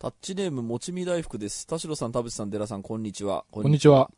タッチネーム、もちみ大福です。田代さん、田淵さん、寺さん、こんにちは。ここんにちは。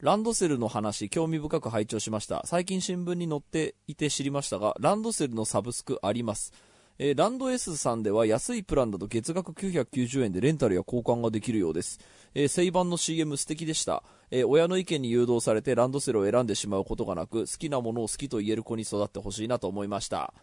ランドセルの話、興味深く拝聴しました。最近新聞に載っていて知りましたが、ランドセルのサブスクあります。えーランド S さんでは安いプランだと月額990円でレンタルや交換ができるようです。えー、セイバンの CM 素敵でした。えー親の意見に誘導されてランドセルを選んでしまうことがなく、好きなものを好きと言える子に育ってほしいなと思いました。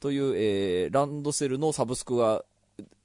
という、えーランドセルのサブスクが、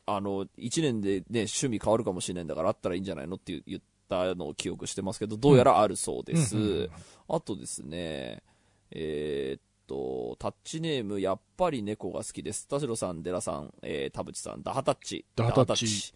あの、1年でね、趣味変わるかもしれないんだからあったらいいんじゃないのって言ったのを記憶してますけど、どうやらあるそうです。うんうんうんあとですね、えーっと、タッチネーム、やっぱり猫が好きです。田代さん、デラさん、えー、田淵さん、ダハタッチ。ダハタッチ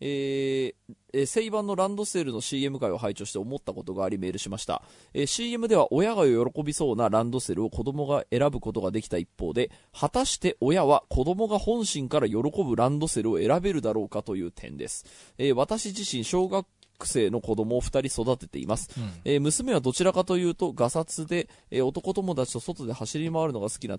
えーえー、セイバンのランドセルの CM 回を拝聴して思ったことがありメールしました、えー CM では親が喜びそうなランドセルを子供が選ぶことができた一方で果たして親は子供が本心から喜ぶランドセルを選べるだろうかという点です、えー私自身小学生の子供を2人育てています、えー娘はどちらかというとガサツで、えー男友達と外で走り回るのが好きな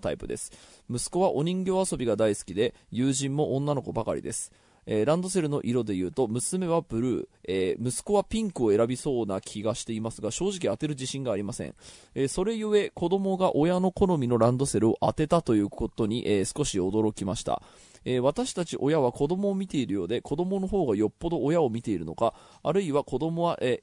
タイプです。息子はお人形遊びが大好きで友人も女の子ばかりですえーランドセルの色で言うと娘はブルー、えー息子はピンクを選びそうな気がしていますが正直当てる自信がありません、えーそれゆえ子供が親の好みのランドセルを当てたということに、え少し驚きました、え私たち親は子供を見ているようで子供の方がよっぽど親を見ているのかあるいは子供は、え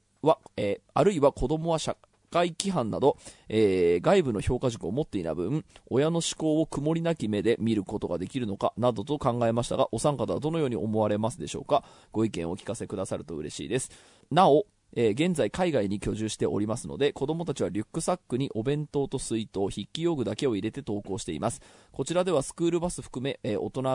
ーはえあるいは子供は社会規範など、えー外部の評価軸を持っていない分親の思考を曇りなき目で見ることができるのかなどと考えましたがお三方はどのように思われますでしょうか？ご意見をお聞かせくださると嬉しいです。なおえー現在海外に居住しておりますので子供たちはリュックサックにお弁当と水筒筆記用具だけを入れて登校しています。こちらではスクールバス含め、えー大人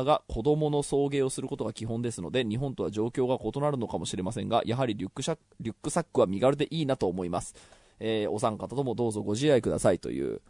が子供の送迎をすることが基本ですので日本とは状況が異なるのかもしれませんがやはりリュックシャリュックサックは身軽でいいなと思います。えーお三方ともどうぞご自愛くださいという、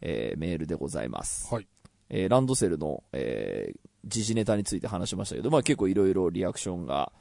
えーメールでございます。はい。えーランドセルの、えー時事ネタについて話しましたけど、まあ結構いろいろリアクションが、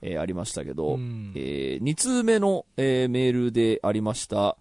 えーありましたけど、うんえ2通目の、えーメールでありました、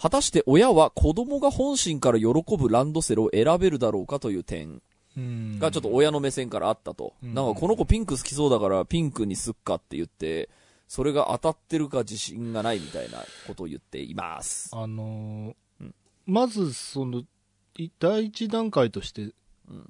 果たして親は子供が本心から喜ぶランドセルを選べるだろうかという点うんがちょっと親の目線からあったと。うんなんかこの子ピンク好きそうだからピンクにすっかって言って、それが当たってるか自信がないみたいなことを言っています。あのーうんまず、その、い第一段階として、うん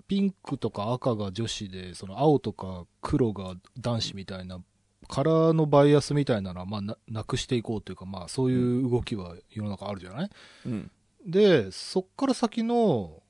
ピンクとか赤が女子で、その青とか黒が男子みたいな、カラーのバイアスみたいなのは、まあな、なくしていこうというか、まあ、そういう動きは世の中あるじゃない？うん。で、そっから先の、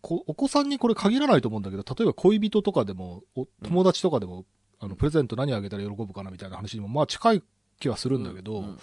こお子さんにこれ限らないと思うんだけど、例えば恋人とかでも、お友達とかでも、あの、プレゼント何あげたら喜ぶかなみたいな話にも、まあ近い気はするんだけど、うんうん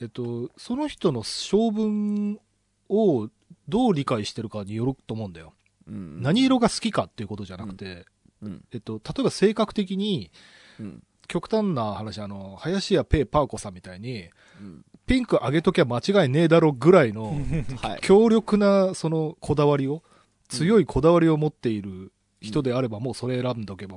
えっと、その人の性分をどう理解してるかによると思うんだよ。うん何色が好きかっていうことじゃなくて、うん。えっと、例えば性格的に、うん。極端な話、あの、林家ペーパーコさんみたいに、うん。ピンクあげときゃ間違いねえだろぐらいの、はい。強力な、その、こだわりを、強いこだわりを持っている人であれば、もうそれ選んどけば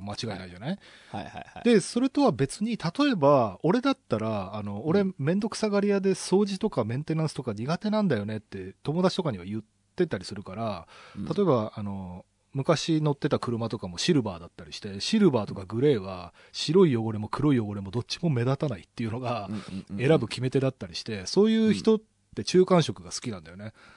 間違いないじゃない、はいはいはい。で、それとは別に、例えば、俺だったら、あの、俺、めんどくさがり屋で掃除とかメンテナンスとか苦手なんだよねって、友達とかには言ってたりするから、うん例えば、あの、昔乗ってた車とかもシルバーだったりして、シルバーとかグレーは、白い汚れも黒い汚れもどっちも目立たないっていうのが、選ぶ決め手だったりして、そういう人って中間色が好きなんだよね。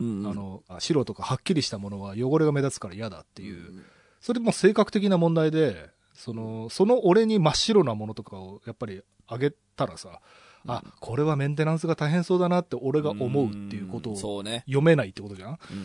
うんうんあの、あ白とかはっきりしたものは汚れが目立つから嫌だっていう。うんそれも性格的な問題で、その、その俺に真っ白なものとかをやっぱりあげたらさ、あ、これはメンテナンスが大変そうだなって俺が思うっていうことを。読めないってことじゃん？うんう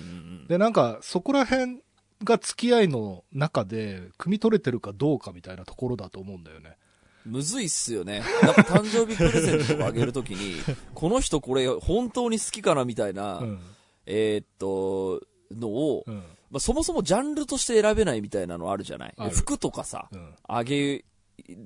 んで、なんか、そこら辺が付き合いの中で、汲み取れてるかどうかみたいなところだと思うんだよね。うんむずいっすよね。なんか誕生日プレゼントとかあげるときに、この人これ本当に好きかなみたいな、うん。えーっと、のを、うん。まあ、そもそもジャンルとして選べないみたいなのあるじゃない？服とかさ、うん。あげ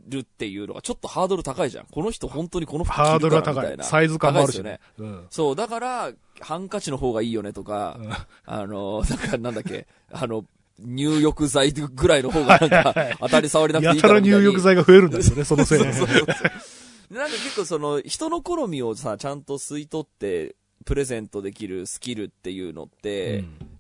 るっていうのがちょっとハードル高いじゃん。この人本当にこの服ハー着るドルは高い。かなみたいな。サイズ感もあるしね。うん。そう、だから、ハンカチの方がいいよねとか、うんあの、なんかなんだっけ、あの、入浴剤ぐらいの方がなんか、当たり障りなくていいやたからみたいに。入浴剤が増えるんだよね、そのせいで。そうそうそうなんか結構その、人の好みをさ、ちゃんと吸い取って、プレゼントできるスキルっていうのって、うん。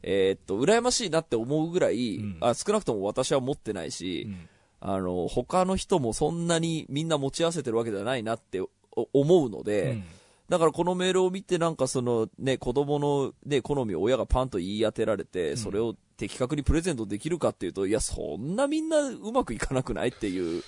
えーっと、羨ましいなって思うぐらい、うん。あ少なくとも私は持ってないし、うん。あの、他の人もそんなにみんな持ち合わせてるわけではないなってお思うので、うん。だからこのメールを見てなんかそのね、子供のね、好みを親がパンと言い当てられて、ん。それを的確にプレゼントできるかっていうと、いや、そんなみんなうまくいかなくないっていう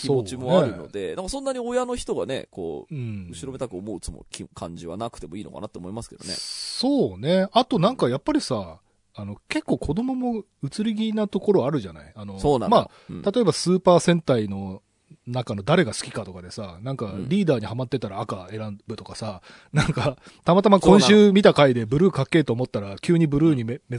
気持ちもあるので、なんかそんなに親の人がね、こう、うん後ろめたく思うつもき感じはなくてもいいのかなって思いますけどね。そうね。あとなんかやっぱりさ、あの、結構子供も移り気なところあるじゃない？あの、そうなの。まあ、うん例えばスーパー戦隊の中の誰が好きかとかでさ、なんかうんリーダーにハマってたら赤選ぶとかさ、なんか、たまたま今週見た回でブルーかっけえと思ったら急にブルーにめ目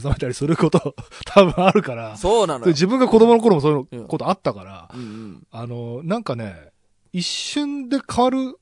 覚めたりすること 多分あるから、そうなのよ。自分が子供の頃もそういうことあったから、うんうん。あの、なんかね、一瞬で変わる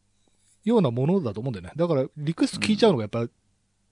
ようなものだと思うんだよね。だから、リクエスト聞いちゃうのがやっぱ、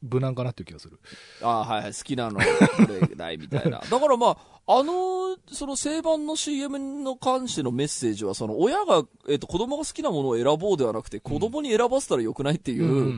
無難かなっていう気がする。ああ、はいはい、好きなの、これないみたいな。だからまあ、あの、その正版の CM の関してのメッセージは、その親が、えっ、と、子供が好きなものを選ぼうではなくて、子供に選ばせたらよくないっていう、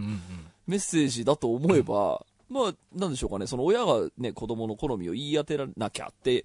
メッセージだと思えば、まあ、なんでしょうかね、その親がね、子供の好みを言い当てなきゃって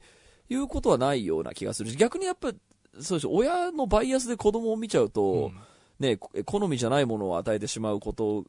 いうことはないような気がするし、逆にやっぱ、そうです。親のバイアスで子供を見ちゃうと、うん。ね、こ好みじゃないものを与えてしまうこと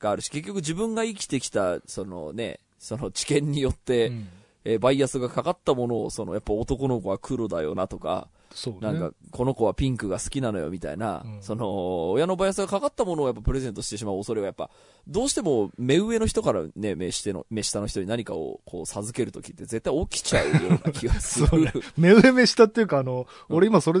があるし、結局自分が生きてきた、そのね、その知見によって、うんえーバイアスがかかったものを、その、やっぱ男の子は黒だよなとか、ね。なんか、この子はピンクが好きなのよみたいな、うんその、親のバイアスがかかったものをやっぱプレゼントしてしまう恐れがやっぱ、どうしても目上の人からね、目下の、目下の人に何かをこう授けるときって絶対起きちゃうような気がする。ね。目上目下っていうか、あの、うん俺今それ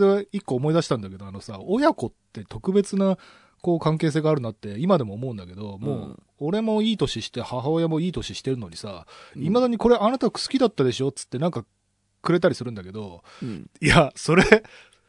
で一個思い出したんだけど、あのさ、親子って特別な、こう関係性があるなって今でも思うんだけど、もう俺もいい年して、母親もいい年してるのにさ、うん未だにこれあなた好きだったでしょつってなんかくれたりするんだけど、うん。いや、それ、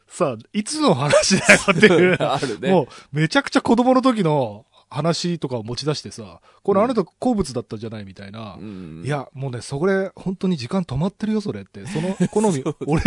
さ、いつの話だよっていう、あるね。もう、めちゃくちゃ子供の時の話とかを持ち出してさ、これあなた好物だったじゃないみたいな、うんい、や、もうね、それ、本当に時間止まってるよ、それって。その 好み俺、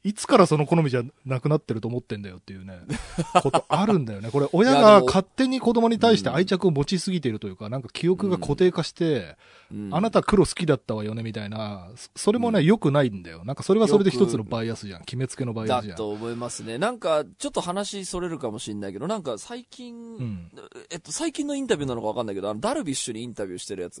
いつからその好みじゃなくなってると思ってんだよっていうね、ことあるんだよね。これ、親が勝手に子供に対して愛着を持ちすぎているというか、なんか記憶が固定化して、うんあなた黒好きだったわよね、みたいな、そそれもね、うん良くないんだよ。なんかそれはそれで一つのバイアスじゃん。決めつけのバイアスじゃん。だと思いますね。なんか、ちょっと話それるかもしれないけど、なんか最近、うん。えっと、最近のインタビューなのかわかんないけど、あの、ダルビッシュにインタビューしてるやつ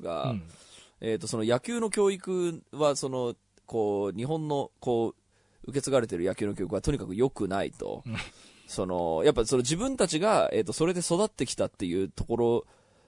が、うんえっと、その野球の教育は、その、こう、日本の、こう、受け継がれてる野球の教育はとにかく良くないと。うんその、やっぱその自分たちが、えっと、それで育ってきたっていうところ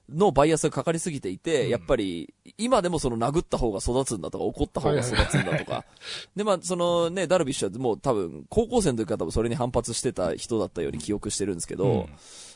のバイアスがかかりすぎていて、うんやっぱり、今でもその殴った方が育つんだとか、怒った方が育つんだとか。で、まあ、そのね、ダルビッシュはもう多分、高校生の時から多分それに反発してた人だったように記憶してるんですけど、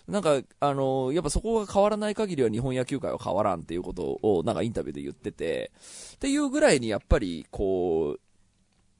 なんか、あのやっぱそこが変わらない限りは日本野球界は変わらんっていうことを、なんかインタビューで言ってて、っていうぐらいにやっぱり、こう、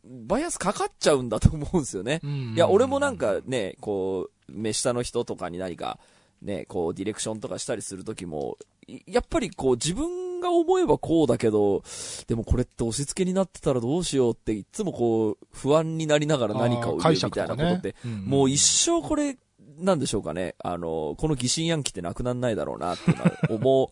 バイアスかかっちゃうんだと思うんですよね。うん。いや、俺もなんかね、こう、目下の人とかに何か、ね、こう、ディレクションとかしたりするときも、いやっぱりこう、自分が思えばこうだけど、でもこれって押し付けになってたらどうしようって、いつもこう、不安になりながら何かを言うみたいなことって、もう一生これ、なんでしょうかね、あの、この疑心暗鬼ってなくなんないだろうなって思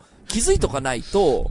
う、気づいとかないと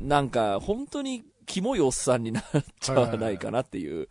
う、ん。なんか、本当に、キモいおっさんになっちゃわないかなっていう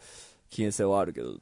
危険性はあるけど、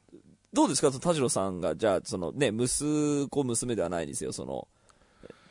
どうですか田代さんが、じゃあ、そのね、息子、娘ではないんですよ、その、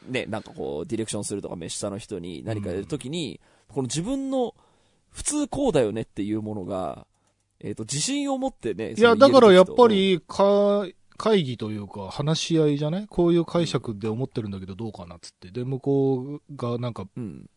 ね、なんかこう、ディレクションするとか、目下の人に何かやるときに、この自分の、普通こうだよねっていうものが、えっ、と、自信を持ってね、いや、だからやっぱ、り、か、会議というか、話し合いじゃないこういう解釈で思ってるんだけどどうかなっつって。で、向こうがなんか。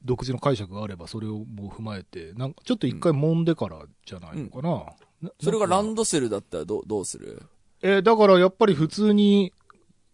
独自の解釈があれば、それをもう踏まえて、なんかちょっと一回揉んでからじゃないのかな。なそれがランドドセルだったらどうどうする？えーだからやっぱり普通に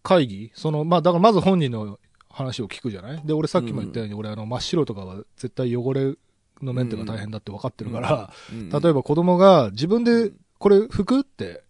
会議？その、まあ、だからまず本人の話を聞くじゃない？で、俺さっきも言ったように、俺あの、真っ白とかは絶対汚れのメンテが大変だって分かってるから、うん。例えば子供が自分で、これ服って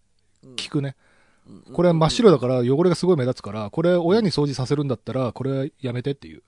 聞くね。これは真っ白だから汚れがすごい目立つから、これ親に掃除させるんだったら、これやめてっていう。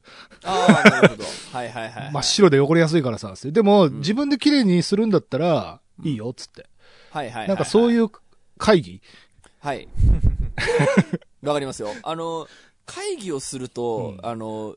ああ、なるほど。はいはいはいはい。真っ白で汚れやすいからさ。でも、ん自分で綺麗にするんだったら、いいよ、つって。はいはいはいはい。なんかそういう会議はい。わかりますよ。あの、会議をすると、うんあの、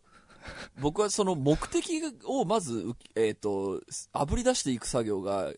僕はその目的をまず、うえっ、と、炙り出していく作業が、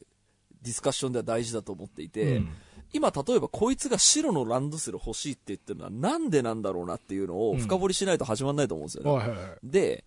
ディスカッションでは大事だと思っていて、うん今例えばこいつが白のランドセル欲しいって言ってるのはなんでなんだろうなっていうのを深掘りしないと始まんないと思うんですよね。はいはいはい。で、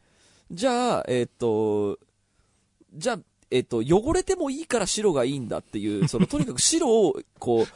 じゃあ、えっ、と、じゃあ、えっ、と、汚れてもいいから白がいいんだっていう、その、とにかく白を、こ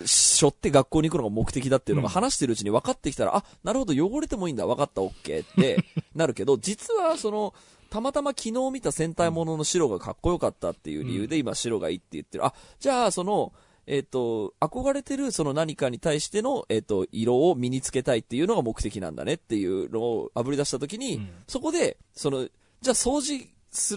う、背負って学校に行くのが目的だっていうのが話してるうちに分かってきたら、あ、なるほど、汚れてもいいんだ、分かった、オッケーって なるけど、実は、その、たまたま昨日見た戦隊ものの白がかっこよかったっていう理由で今白がいいって言ってる。あ、じゃあ、その、えっ、と、憧れてるその何かに対しての、えっ、と、色を身につけたいっていうのが目的なんだねっていうのを炙り出したときに、うんそこで、その、じゃあ掃除す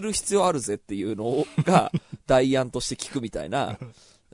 る必要あるぜっていうのが、代案として聞くみたいな、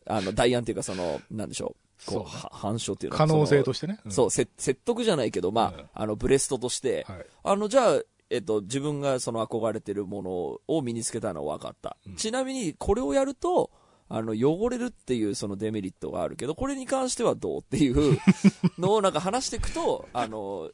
あの、代案っていうかその、なんでしょう、こう、反証っていうの可能性とししてね。てそう、せ説得じゃないけど、まあ、うんあの、ブレストとして、はい。あの、じゃあ、えっと、自分がその憧れてるものを身につけたのは分かった。うんちなみに、これをやると、あの、汚れるっていうそのデメリットがあるけど、これに関してはどうっていう のをなんか話していくと、あの、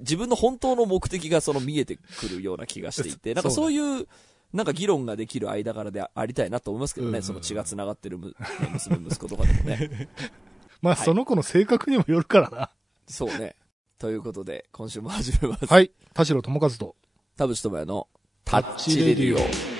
自分の本当の目的がその見えてくるような気がしていて、なんかそういう、なんか議論ができる間柄でありたいなと思いますけどね、その血が繋がってるむ娘、息子とかでもね。まあ、はいその子の性格にもよるからな。そうね。ということで、今週も始めます。はい。田代智和と。田淵智也のタッチレディオ。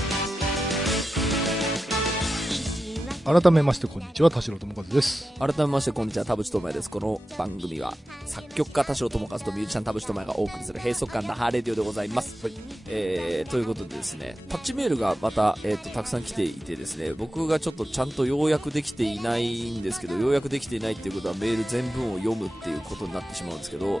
改めまして、こんにちは。田代智和です。改めましてこんにちは田淵智也ですこの番組は作曲家田代智和とミュージシャン田淵智也がお送りする閉塞感なハーレディオでございます、えー、ということでですねタッチメールがまた、えー、とたくさん来ていてですね僕がちょっとちゃんと要約できていないんですけど要約できていないっていうことはメール全文を読むっていうことになってしまうんですけど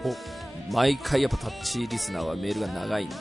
毎回やっぱタッチリスナーはメールが長いんで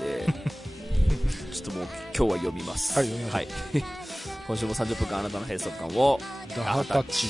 ちょっともう今日は読みますはい読みましょうはい今週も30分間あなたの閉塞感をダハタッチ。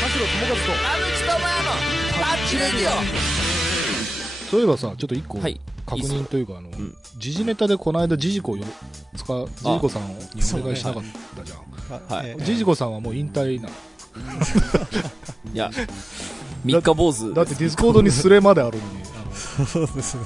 田代智和と。田淵智也のタッチレディオそういえばさ、ちょっと一個、はい確認というか、あのん、時事ネタでこの間、ジジコをよ使う、ジジコさんにお願いしなかったじゃん。はいええジジコさんはもう引退なの。いや、三日坊主。だってディスコードにスレまであるのに。そうですね。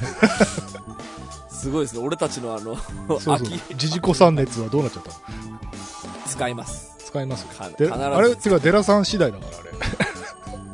すごいですね。俺たちのあの、そうそう秋。ジジコさん熱はどうなっちゃったの？使います。使いますかで必ずあれ、てか、デラさん次第だから、あ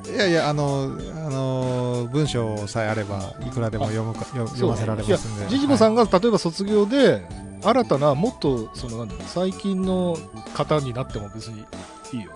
れ。いやいや、あの、あの、文章さえあれば、いくらでも読むか、読読ませられますんで。ジジコさんが、が例えば卒業で、新たな、もっと、その、なんだろう最近の方になっても別にいいよ。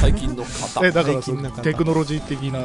最近の方。え、だからそのテクノロジー的な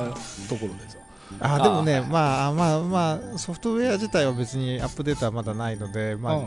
ところでさ。あ、でもね、まあ、まあ、まあ、ソフトウェア自体は別にアップデートはまだないので、まあ、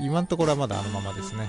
今のところはまだあのままですね。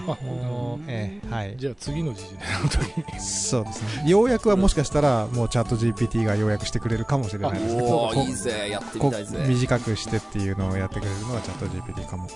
ええ、はい。じゃあ次の時事ネタの時に。そうですね。ようやくはもしかしたら、もうチャット GPT が要約してくれるかもしれないですけど、いいぜ。やってみこたいぜ。短くしてっていうのをやってくれるのはチャット GPT かも。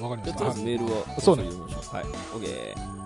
わかりました。りあえずメールは、そうね読みましょう。はい。オッケー。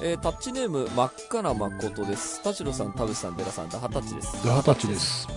えー、タッチネーム、真っ赤な誠です。田代さん、田淵さん、デラさん、ダハタッチです。ダハタッチです。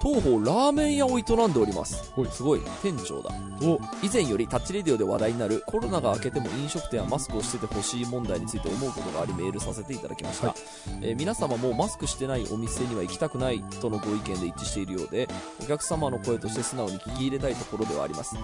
当方ラーメン屋を営んでおります。すごい、店長だ。お、以前よりタッチレディオで話題になるコロナが明けても飲食店はマスクをしててほしい問題について思うことがありメールさせていただきました、はいえー皆様もマスクしてないお店には行きたくないとのご意見で一致しているようでお客様の声として素直に聞き入れたいところではあります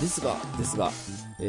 ですがですが、え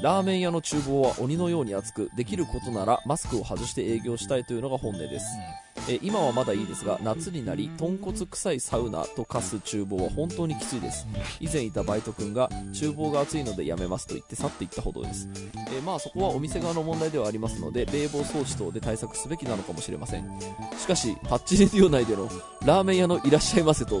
ーラーメン屋の厨房は鬼のように熱くできることならマスクを外して営業したいというのが本音です、えー今はまだいいですが夏になり豚骨臭いサウナと化す厨房は本当にきついです。以前いたバイト君が厨房が暑いのでやめますと言って去っていったほどです、えーまあそこはお店側の問題ではありますので冷房装置等で対策すべきなのかもしれません。しかしタッチレディオ内でのラーメン屋のいらっしゃいませと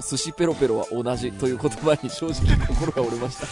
寿司ペロペロは同じという言葉に正直心が折れました。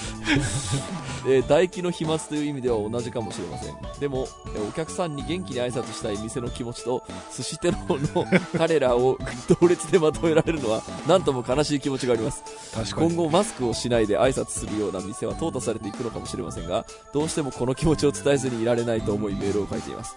えー唾液の飛沫という意味では同じかもしれません。でも、えーお客さんに元気に挨拶したい店の気持ちと寿司テロの 彼らを同列でまとめられるのは何とも悲しい気持ちがあります。確かに。今後マスクをしないで挨拶するような店は淘汰されていくのかもしれませんがどうしてもこの気持ちを伝えずにいられないと思いメールを書いています。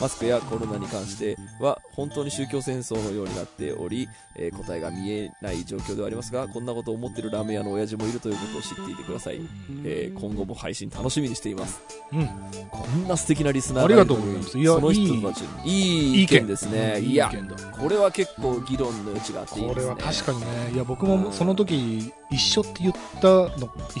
マスクやコロナに関しては本当に宗教戦争のようになっており、えー答えが見えない状況ではありますがこんなことを思ってるラーメン屋の親父もいるということを知っていてください、えー今後も配信楽しみにしています。うん。こんな素敵なリスナーありがとうございます。いやその人たちいい。意見ですね。いやこれは結構議論の余地があっていいですね。これは確かにね。いや僕もその時一緒って言ったの一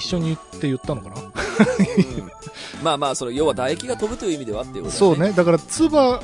緒に言って言ったのかな？うん。まあまあその要は唾液が飛ぶという意味ではっていうことだそうね。だから唾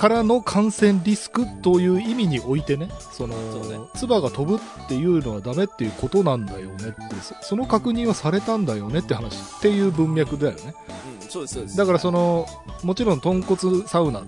からの感染リスクという意味においてねそのそうね。唾が飛ぶっていうのはダメっていうことなんだよねってそその確認はされたんだよねって話っていう文脈だよね。うんそうですそうです。だからそのもちろん豚骨サウナっ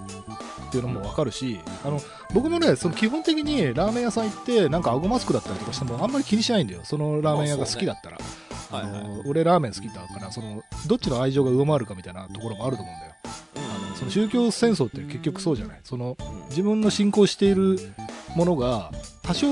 ていうのもわかるし、あの僕もねその基本的にラーメン屋さん行ってなんか顎マスクだったりとかしてもあんまり気にしないんだよ。そのラーメン屋が好きだったら、はいはい。あの俺ラーメン好きだからそのどっちの愛情が上回るかみたいなところもあると思うんだよその宗教戦争って結局そうじゃない？そのうん自分の信仰しているものが多少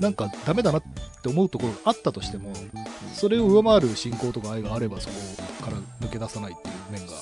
なんかダメだなって思うところがあったとしてもそれを上回る信仰とか愛があればそこから抜け出さないっていう面が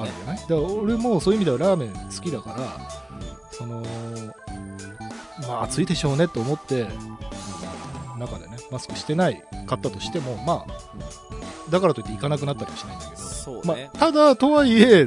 あるじゃない？だから俺もそういう意味ではラーメン好きだからそのまあ暑いでしょうねと思って中でねマスクしてないかったとしてもまあだからといって行かなくなったりはしないんだけど。まそうね。あ、ただとはいえ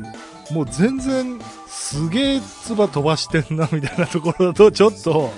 もう全然すげえ唾飛ばしてんなみたいなところだとちょっと。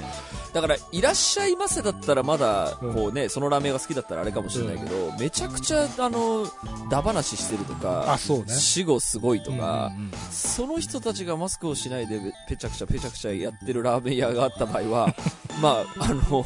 だから、いらっしゃいませだったらまだ、うん。こうね、そのラーメンが好きだったらあれかもしれないけど、めちゃくちゃ、あの、ダ話してるとか、あそうね。死後すごいとか、その人たちがマスクをしないでペチャクチャペチャクチャやってるラーメン屋があった場合は、まあ、あの、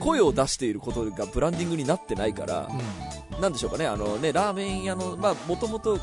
声を出していることがブランディングになってないから、なんでしょうかね、あのね、ラーメン屋の、まあ、もともと、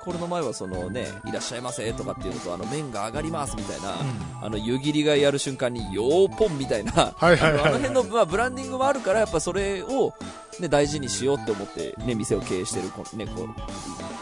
これの前はそのね、いらっしゃいませとかっていうのと、あの、麺が上がりますみたいな、あの、湯切りがやる瞬間に、よーぽんみたいな、あの辺の、まあ、ブランディングもあるから、やっぱそれを、ね、大事にしようって思って、ね、店を経営してるこ、ね、こ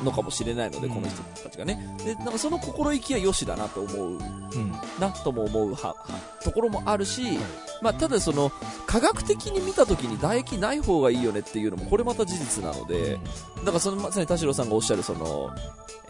う、のかもしれないので、うん。この人たちがね。で、なんかその心意気は良しだなと思う、うん。なとも思うは、はところもあるし、まあ、ただその、科学的に見たときに唾液ない方がいいよねっていうのも、これまた事実なので、だからそのまさに田代さんがおっしゃるその、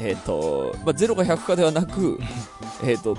えっ、と、まあ、ゼロか100かではなく、えっと、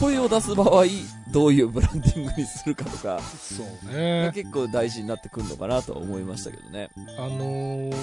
声を出す場合、どういうブランディングにするかとか、そうがね結構大事になってくるのかなとは思いましたけどね。あのー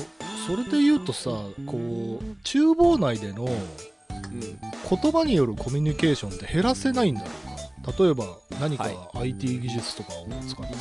それで言うとさこう厨房内でのうん。言葉によるコミュニケーションって減らせないんだろうか例えば何かはい IT 技術とかを使って、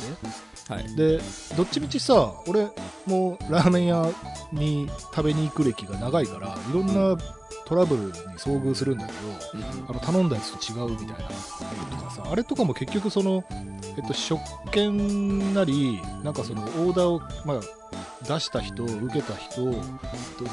はい。でどっちみちさ俺もうラーメン屋に食べに行く歴が長いからいろんなトラブルに遭遇するんだけど、あの頼んだやつと違うみたいなとかさあれとかも結局その、えっと、食券なりなんかそのオーダーを、まあ、出した人受けた人と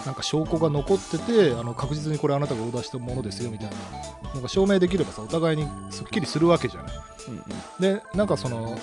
なんか証拠が残っててあの確実にこれあなたがオーダーしたものですよみたいななんか証明できればさお互いにすっきりするわけじゃないうんうん。でなんかその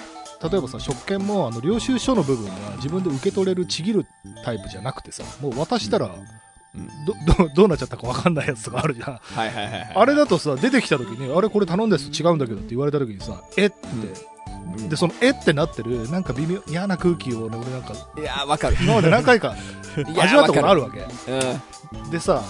例えばさ食券もあの領収書の部分が自分で受け取れるちぎるタイプじゃなくてさもう渡したらうんど どどうなっちゃったか分かんないやつとかあるじゃんはいはいはいはい。あれだとさ出てきた時にあれこれ頼んだやつと違うんだけどって言われた時にさえって、うんでそのえってなってるなんか微妙嫌な空気をね俺なんかいやー、わかる。今まで何回か 味わったことあるわけうん。でさ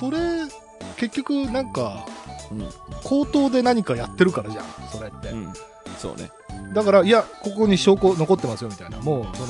それ結局なんかうん。口頭で何かやってるからじゃんそれって、うん。そうね。だからいやここに証拠残ってますよみたいなもうその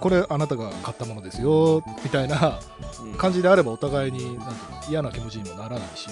これあなたが買ったものですよみたいなうん。感じであればお互いになんていうの嫌な気持ちにもならないし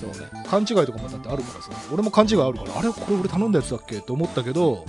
そうね。勘違いとかもだってあるからさ俺も勘違いあるからあれこれ俺頼んだやつだっけ？って思ったけど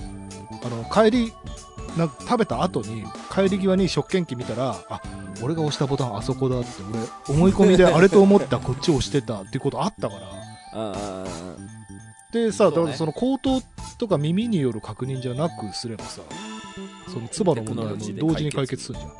あの帰りな食べた後に帰り際に食券機見たらあ俺が押したボタンあそこだって俺思い込みであれと思ったこっち押してたっていうことあったからでさ、だからその口頭とか耳による確認じゃなくすればさその唾の問題も同時に解決するじゃん。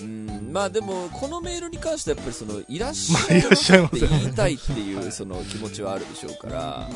うん。まあでも、このメールに関してはやっぱりその、いらっしまあゃいませって言いたいっていう、その気持ちはあるでしょうから。あ。の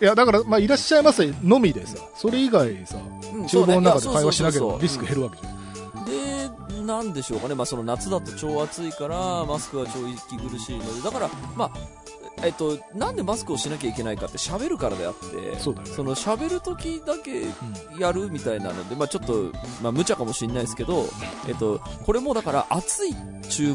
いやだから、まあ、いらっしゃいませのみでさそれ以外さうん厨房の中で会話しなければリスク減るわけじゃん。で、なんでしょうかね、まあ、その夏だと超暑いから、マスクは超息苦しいので、だから、まあ、えっと、なんでマスクをしなきゃいけないかって喋るからであって、そね。の喋る時だけうん。やるみたいなので、まあ、ちょっと、まあ、無茶かもしれないですけど、えっと、これもだから暑い厨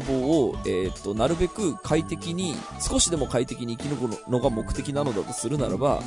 房を、えっと、なるべく快適に、少しでも快適に生き抜くのが目的なのだとするならば、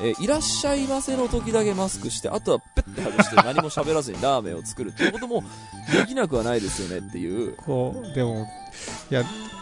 えーいらっしゃいませの時だけマスクして、あとはペッて外して何も喋らずにラーメンを作るっていうこともできなくはないですよねっていう。こうでもいやむ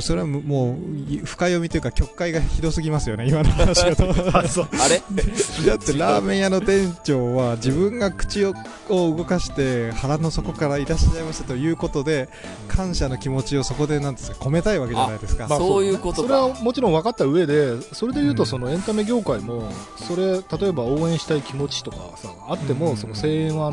それはむもうい深読みというかか曲解がひどすぎますよね、今の話だと。あれ？だってラーメン屋の店長は自分が口をを動かして腹の底からいらっしゃいましたということで感謝の気持ちをそこでなんですか込めたいわけじゃないですか。まあそういうことそれはか。もちろん分かった上でそれで言うとうんそのエンタメ業界もそれ例えば応援したい気持ちとかさあってうんもその声援は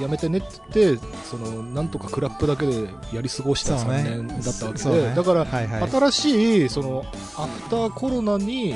やめてねって言ってそのなんとかクラップだけでやり過ごした3そうね年だったわけそうねでだからはいはい。新しいそのアフターコロナに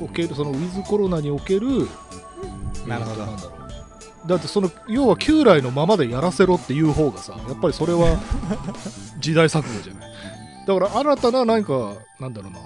おけるそのウィズコロナにおけるなるほど。えーとんだろう。だってその要は旧来のままでやらせろっていう方がさやっぱりそれは 時代錯誤じゃない。だから新たな何かなんだろうな。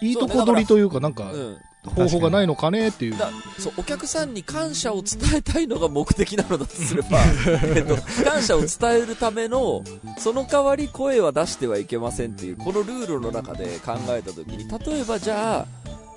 いいとこ取りというかなんかうん。方法がないのかねっていう。だそうお客さんに感謝を伝えたいのが目的なのだとすれば、えっと、感謝を伝えるためのその代わり声は出してはいけませんっていうこのルールの中で考えた時に例えばじゃあ、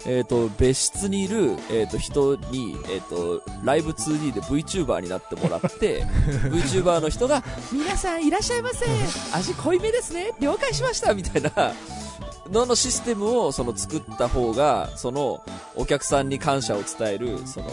えっと別室にいる、えっと人に、えっとライブ 2D で VTuber になってもらって VTuber の人が皆さんいらっしゃいませ。味濃いめですね。了解しました。みたいなののシステムをその作った方がそのお客さんに感謝を伝えるその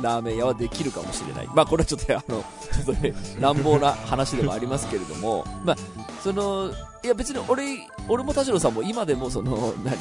ラーメン屋はできるかもしれない。まあこれはちょっとあのちょっとね乱暴な話でもありますけれども まあそのいや別に俺俺も田代さんも今でもその 何？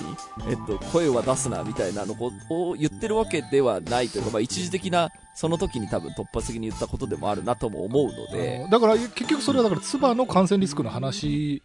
えっと声は出すなみたいなのを言ってるわけではないというかまあ一時的なその時に多分突発的に言ったことでもあるなとも思うので、だから結局それはだから唾の感染リスクの話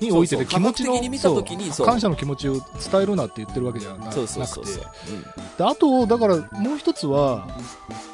においてそう。そうで気持ちの感謝の気持ちを伝えるなって言ってるわけじゃななくて。あとだからもう一つは、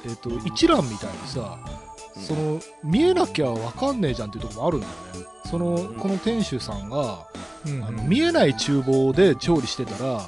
えっと一覧みたいにさ、うんその見えなきゃ分かんねえじゃんっていうところもあるんだよね。その、ん。この店主さんが、うん。あの見えない厨房で調理してたら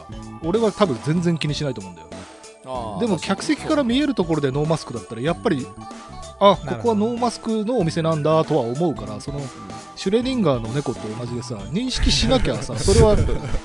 俺は多分全然気にしないと思うんだよ。でも客席から見えるところでノーマスクだったらやっぱりあここはノーマスクのお店なんだとは思うからそのシュレディンガーの猫と同じでさ認識しなきゃさ それは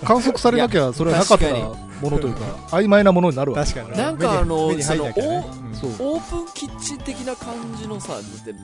観測されなきゃそれはなかったものというか曖昧なものになるわけ確かに。なんかあのね。そうんそうオープンキッチン的な感じのさ、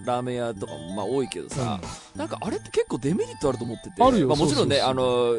ラーメン屋とかもまあ多いけどさ、なんかあれって結構デメリットあると思ってて、あるよまあ、もちろんね、あの、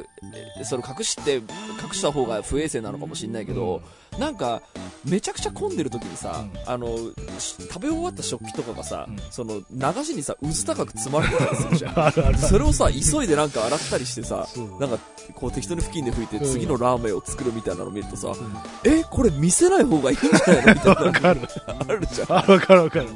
えその隠して、隠した方が不衛生なのかもしれないけど、なんか、めちゃくちゃ混んでる時にさ、うん。あの、し食べ終わった食器とかがさ、うん。その流しにさ、渦高く積まれてたりするじゃん。あるあるそれをさ、急いでなんか洗ったりしてさ、なんか、こう適当に付近で拭いてうん。次のラーメンを作るみたいなのを見るとさ、うん。え、これ見せない方がいいんじゃないの？みたいな あるじゃん。あわかるわかる。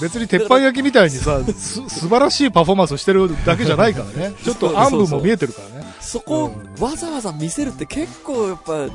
別に鉄板焼きみたいにさす素晴らしいパフォーマンスをしてるだけじゃないからね。ちょっと暗部も見えてるからね。そこをうわざわざ見せるって結構やっぱ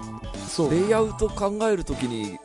そう。レイアウト考えるときに、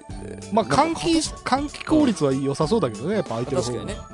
まあ換気換気効率は良さそうだけどねやっぱ相手の方が。確かにね、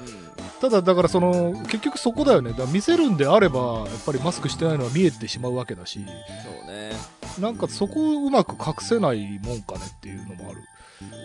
ただだからその結局そこだよね。だから見せるんであればやっぱりマスクしてないのは見えてしまうわけだし。そうね。なんかそこをうまく隠せないもんかねっていうのもある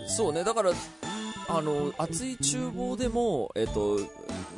そうねだからあの暑い厨房でも、えっと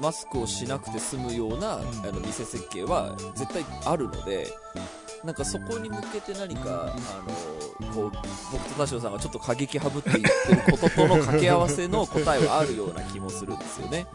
マスクをしなくて済むような、あの店設計は絶対あるのでなんかそこに向けて何かあのこう僕と田代さんがちょっと過激ハブって言ってることとの掛け合わせの答えはあるような気もするんですよね。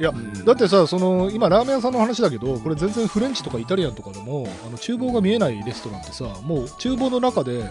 いやうん。だってさその今ラーメン屋さんの話だけどこれ全然フレンチとかイタリアンとかでもあの厨房が見えないレストランってさもう厨房の中で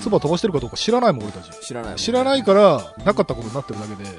唾飛ばしてるかどうか知らないもん俺たち。知らないもん知らないからなかったことになってるだけで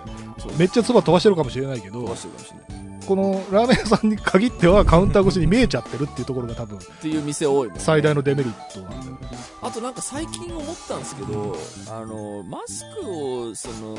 めっちゃ唾飛ばしてるかもしれないけど飛ばしてるかもしれないこのラーメン屋さんに限ってはカウンター越しに見えちゃってるっていうところが多分っていう店多いもんね。最大のデメリット。なんだよねあとなんか最近思ったんですけど、あの、マスクを、その、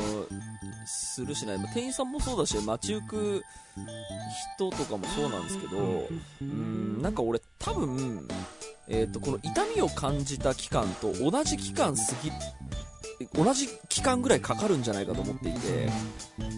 するしない、まあ店員さんもそうだし、街行く人とかもそうなんですけど、うん、なんか俺多分、えっ、と、この痛みを感じた期間と同じ期間過ぎ、同じ期間ぐらいかかるんじゃないかと思っていて、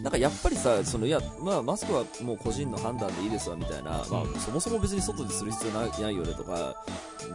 なんかやっぱりさ、そのいや、まあ、マスクはもう個人の判断でいいですわみたいな、まあ、そもそも別に外でする必要ないないよねとか、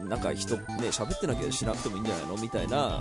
なんか人、ね、喋ってなきゃしなくてもいいんじゃないの？みたいな、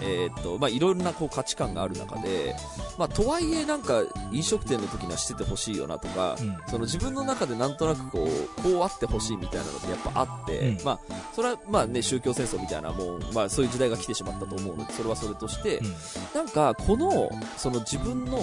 えーっと、まあ、いろいろなこう価値観がある中で、まあ、とはいえなんか飲食店の時にはしててほしいよなとか、うん。その自分の中でなんとなくこう、こうあってほしいみたいなのってやっぱあって、うん。まあ、それはまあね、宗教戦争みたいなもう、まあそういう時代が来てしまったと思うの。で、それはそれとして、うん。なんかこの、その自分の、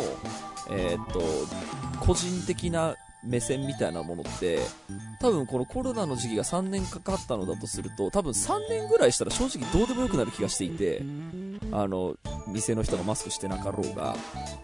えーっと、個人的な目線みたいなものって、多分このコロナの時期が3年かかったのだとすると、多分3年ぐらいしたら正直どうでもよくなる気がしていて、あの、店の人がマスクしてなかろうが、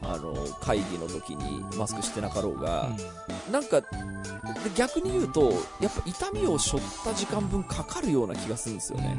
あの、会議の時にマスクしてなかろうが、なんか、で逆に言うと、やっぱ痛みを背負った時間分かかるような気がするんですよね。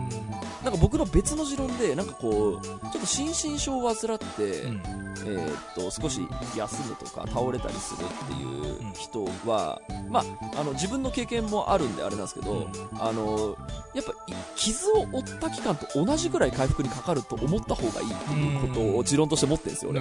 なんか僕の別の持論で、なんかこう、ちょっと心身症を患って、うん。えーっと少し休むとか倒れたりするっていう人は、まあ、あの自分の経験もあるんであれなんですけど、あのやっぱい傷を負った期間と同じぐらい回復にかかると思った方がいいっていうことを持論として持ってるんですよ、俺。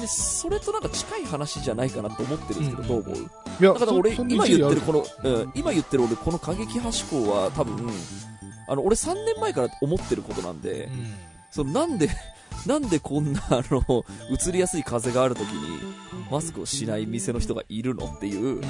でそれとなんか近い話じゃないかなと思ってるんですけど、うん。どう思う？いやだから俺今言ってるこの、うん、今言ってる俺この過激派思考は多分あの俺3年前から思ってることなんで、うん。そのなんで、なんでこんな、あの、移りやすい風がある時に、マスクをしない店の人がいるのっていう、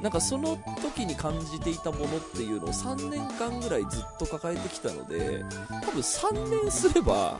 なんかその時に感じていたものっていうのを3年間ぐらいずっと抱えてきたので、多分3年すれば、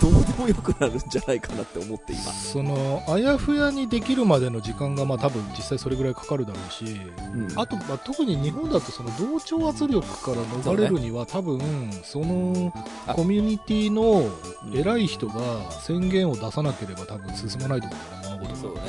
どうでもよくなるんじゃないかなって思っています。そのあやふやにできるまでの時間がまあ多分実際それぐらいかかるだろうし、うん。あと、まあ、特に日本だとその同調圧力から逃れるには、多分そのあ。コミュニティの偉い人が宣言を出さなければ多分進まないと思うんだよね物事がね。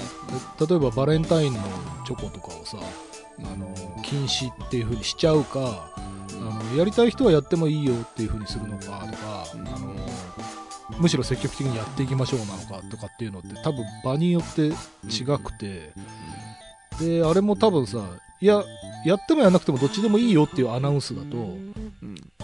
で例えばバレンタインのチョコとかをさあの禁止っていう風にしちゃうかあのやりたい人はやってもいいよっていう風にするのかとか、うんあのむしろ積極的にやっていきましょうなのかとかっていうのって多分場によって違くて、であれも多分さいややってもやらなくてもどっちでもいいよっていうアナウンスだとうん。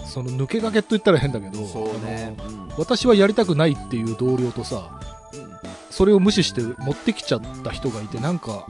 その抜け駆けと言ったら変だけどね。うん。私はやりたくないっていう同僚とさうんそれを無視して持ってきちゃった人がいてなんか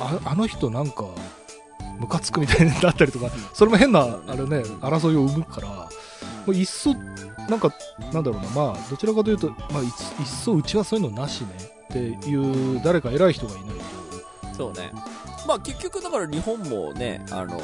ああの人なんかムカつくみたいになったりとかそれも変なあれね争いを生むからもういっそなんかなんだろうなまあどちらかというと、まあ、いっそうちはそういうのなしねっていう誰か偉い人がいないと。そうね。まあ結局だから日本もね、あの、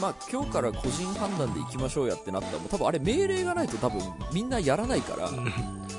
まあ今日から個人判断で行きましょうやってなったら多分あれ命令がないと多分みんなやらないから、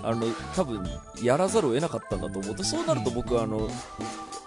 あの、多分やらざるを得なかったんだと思うと、そうなると僕はあの、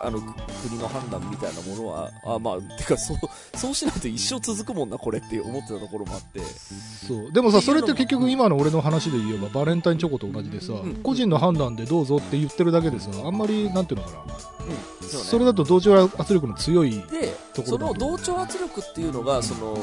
あの、国の判断みたいなものは、あまあ、てかそう、そうしないと一生続くもんな、これって思ってたところもあって、そう。でもさそれって結局今の俺の話で言えばバレンタインチョコと同じでさ、ん。個人の判断でどうぞって言ってるだけでさあんまりなんていうのかな。うん、ね。それだと同調圧力の強いでところその同調圧力っていうのがその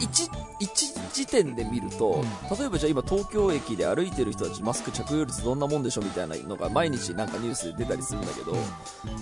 1時点で見ると、例えばじゃあ今東京駅で歩いてる人たちマスク着用率どんなもんでしょみたいなのが毎日なんかニュースで出たりするんだけど、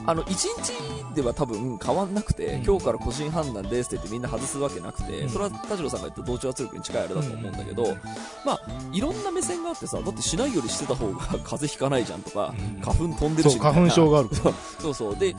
あの1日では多分変わんなくて、うん。今日から個人判断ですって言ってみんな外すわけなくて、うん。それは田代さんが言った同調圧力に近いあれだと思うんだけど、まあいろんな目線があってさだってしないよりしてた方が風邪ひかないじゃんとか、うん。花粉飛んでるしそうみたいな。花粉症がある。か らそうそう。で、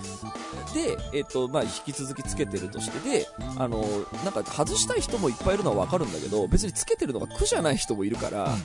で、えっと、まあ、引き続きつけてるとして、で、あの、なんか外したい人もいっぱいいるのはわかるんだけど、別につけてるのが苦じゃない人もいるから、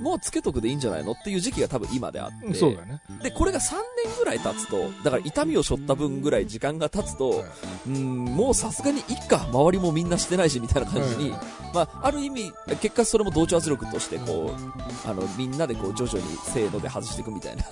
もうつけとくでいいんじゃないのっていう時期が多分今であって、そうだよね。で、これが3年ぐらい経つと、だから痛みを背負った分ぐらい時間が経つと、うん、もうさすがにいっか、周りもみんなしてないし、みたいな感じに、まあ、ある意味、結果それも同調圧力として、こう、あの、みんなでこう、徐々にせーので外していくみたいな、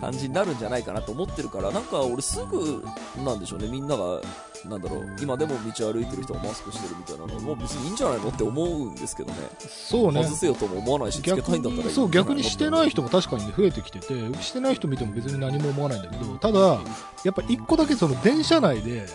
感じになるんじゃないかなと思ってるから、なんか俺すぐ、なんでしょうね、みんなが、なんだろう、今でも道歩いてる人がマスクしてるみたいなのもう別にいいんじゃないのって思うんですけどね。そうね外せよとも思わないし、つけた逆いんだったらいいそう逆にしてない人も確かに増えてきててしてない人見ても別に何も思わないんだけどただやっぱ一個だけその電車内で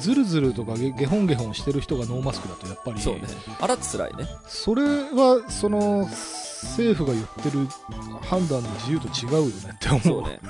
ズルズルとかゲゲホンゲホンしてる人がノーマスクだとやっぱりそうね。あらって辛いね。それはその政府が言ってる判断の自由と違うよねって思うそうね。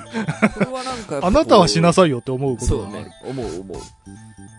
これはなんか あなたはしなさいよって思うことがあるそうね。思う思う。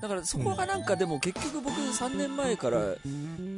だからそこがなんかでも結局僕3年前から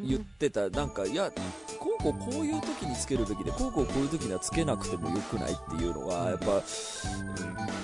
言ってた、なんか、いや、こうこうこういう時につけるべきで、こうこうこういう時にはつけなくてもよくないっていうのが、やっぱ、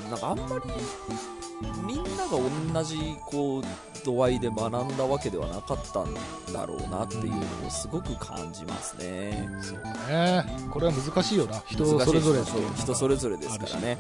なんかあんまり、みんなが同じ、こう、度合いで学んだわけではなかったんだろうなっていうのをすごく感じますね。そうね。これは難しいよな。人それぞれ人それぞれですからね。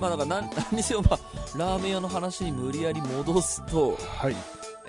まあなんか何 何にせよまあラーメン屋の話に無理やり戻すと、はい。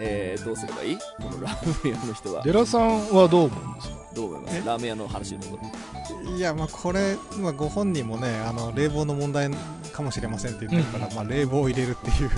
えー、どうすればいい？このラーメン屋の人は。デラさんはどう思うんですか？どう思います？え？ラーメン屋の話に戻る。いや、まあこれ、まあご本人もね、あの、冷房の問題かかもしれませんって言ってるから、まあ、冷房を入れるっていう。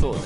そうね。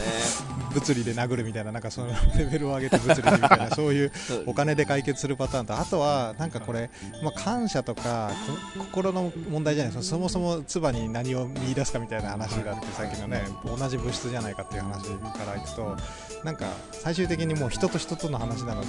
物理で殴るみたいななんかそのレベルを上げて物理でみたいなそういう お金で解決するパターンとあとはなんかこれ、まあ、感謝とかこ心の問題じゃないですか。そもそも唾に何を見出すかみたいな話があってさっきのね同じ物質じゃないかっていう話からいくとなんか最終的にもう人と人との話なので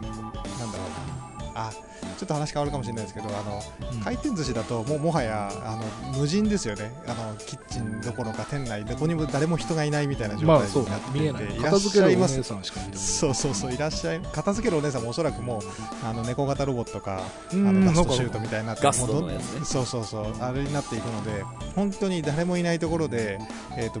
なんだろう。なあちょっと話変わるかもしれないですけどあのうん。回転寿司だともうもはやあの無人ですよね。あのキッチンどころか店内どこにも誰も人がいないみたいな状態になっていて、見えない。いらっしゃいます。そうそうそういらっしゃい片付けるお姉さんもおそらくもうあの猫型ロボットかあうんのガストシュートみたいになガストのやつね。そうそうそうあれになっていくので本当に誰もいないところで、えー、と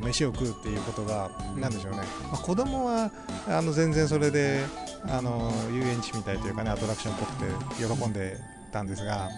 飯を食うっていうことがなんでしょうね、まあ、子供はあの全然それであの遊園地みたいというかねアトラクションっぽくて喜んでたんですが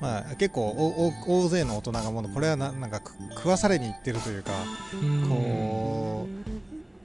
まあ、結構おお大勢の大人がもうこれはななんかく食わされに行ってるというかうん。こ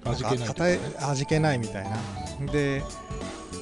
う味気ない味気ないみたいな。で、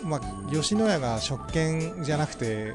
まあ、吉野家が食券じゃなくて、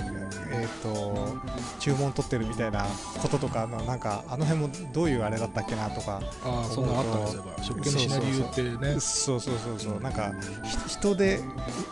えー、と注文取ってるみたいなこととかのなんかあの辺もどういうあれだったっけなとかああそんなのあったんですよ食券にしない理由ってね。そうそうそう。そうなんかひ人で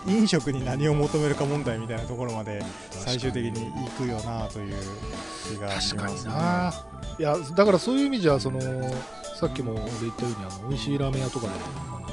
飲食に何を求めるか問題みたいなところまで最終的に行くよなという気がしますね。な。いやだからそういう意味じゃそのさっきも俺言ったようにあの美味しいラーメン屋とかで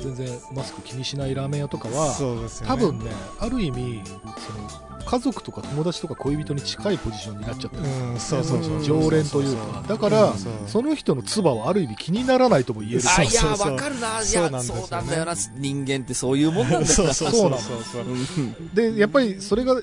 全然マスク気にしないラーメン屋とかはね。多分ねある意味その家族とか友達とか恋人に近いポジションになっちゃってる、うん、そうそうそう常連というか。だから、うんその人の唾はある意味気にならないとも言える。あ、いや、そうそうわかるな。いや、そうなんですよね。そうなんだよな。人間ってそういうもんなんだよな。そうそうそうそう。そううんでやっぱりそれが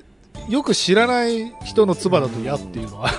よく知らない人の唾だと嫌っていうのは、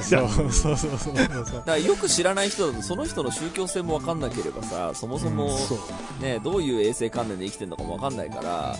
そうそうそうそうそうだからよく知らない人だとその人の宗教性も分かんなければさそもそも、そう。ね、どういう衛生観念で生きてるのかも分かんないから、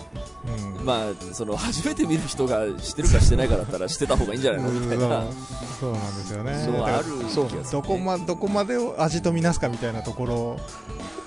うん。まあ、その初めて見る人がしてるかしてないかだったらしてた方がいいんじゃないの？みたいな。そうなんですよね。そうある気がすそうる、ね、どこまどこまでを味とみなすかみたいなところ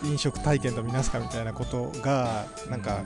飲食体験とみなすかみたいなことがなんか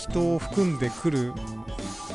ひ人を含んでくる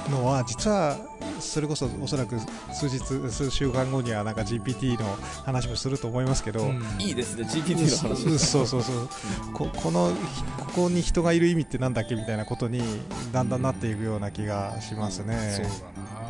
のは実はそれこそおそらく数日数週間後にはなんか GPT の話もすると思いますけど、うんいいですね GPT の話。そうそうそう。ここのここに人がいる意味ってなんだっけみたいなことにだんだんなっていくような気がしますね。そうだな。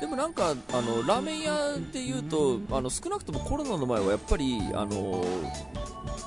でもなんかあのラーメン屋でいうとあの少なくともコロナの前はやっぱりあの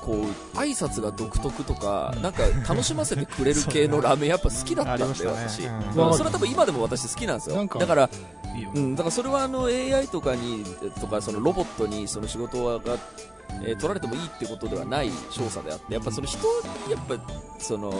こう挨拶が独特とかなんか楽しませてくれる系のラーメンやっぱ好きだったんだよ、私、それは多分今でも私好きなんですよ。だからうん、だからそれはあの AI とかにとかそのロボットにその仕事が、えー取られてもいいってことではない調査であってやっぱその人にやっぱその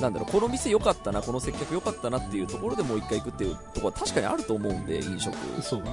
なんだろうこの店良かったなこの接客良かったなっていうところでもう一回行くっていうところは確かにあると思うんで飲食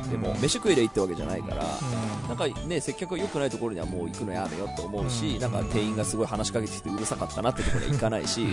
でも。飯食いいってわけじゃないから。うん。なんかね、接客が良くないところにはもう行くのやめようって思うし、うん。なんか店員がすごい話しかけてきてうるさかったなってところには行かないし、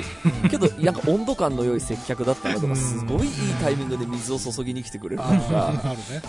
けど、なんか温度感の良い接客だったなとか、すごいいいタイミングで水を注ぎに来てくれるあとか、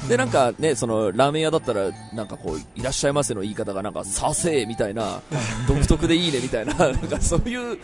で、なんかね、その、ラーメン屋だったら、なんかこう、いらっしゃいませの言い方がなんか、させーみたいな、独特でいいねみたいな、なんかそういう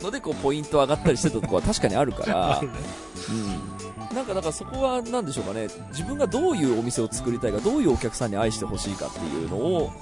ので、こう、ポイント上がったりしてたとこは 確かにあるから、うん。なんか、だからそこは、なんでしょうかね、自分がどういうお店を作りたいか、どういうお客さんに愛してほしいかっていうのを、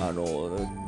あの、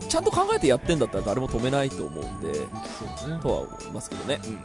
ちゃんと考えてやってんだったら誰も止めないと思うんで、そうだねとは思いますけどね。うん。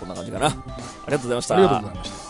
こんな感じかな。ありがとうございました。ありがとうございました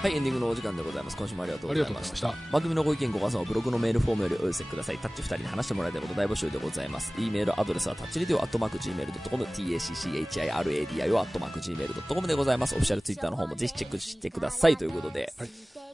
はい、エンディングのお時間でございます。今週もありがとうございまし。がとうございましたた番組のご意見ご感想はブログのメールフォームよりお寄せください。タッチ2人に話してもらいたいこと大募集でございます。e メールアドレスはタッチレディオアットマーク Gmail.com、tacchiradio アットマーク Gmail.com でございます。オフィシャルツイッターの方もぜひチェックしてくださいということで、はい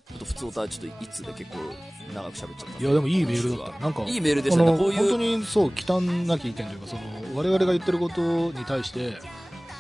ちょっと普通歌はちょっといつで結構長く喋っちゃった。いやでもいいメールだったなんかいいメールでしたね。こういう本当にそう忌憚なき意見というかその我々が言ってることに対して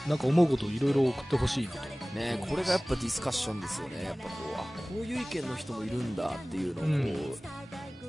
なんか思うことをいろいろ送ってほしいな。とね、これがやっぱディスカッションですよね。やっぱこう、あ、こういう意見の人もいるんだっていうのをこ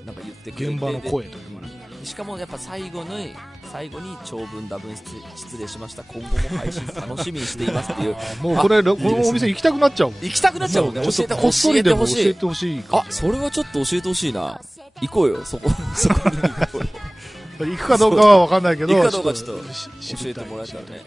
う、なんか言ってくれて。現場の声というか。ねでしかもやっぱ最後に最後に長文多文失失礼しました。今後も配信楽しみにしていますっていう。もうこれこのお店行きたくなっちゃう行きたくなっちゃうもんね。教えてちょっとこっそりでも教えてほしい。教えてほしいかあそれはちょっと教えてほしいな。行こうよ、そこ、そこに行こうよ。行くかどうかは分かんないけど、行くかどうかちょっとし教えてもらえたらね。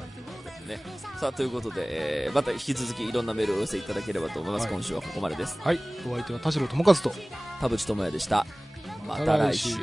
ね。さあ、ということで、えーまた引き続きいろんなメールをお寄せいただければと思います。はい今週はここまでです。はい、お相手は田代智和と。田淵智也でした。また来週。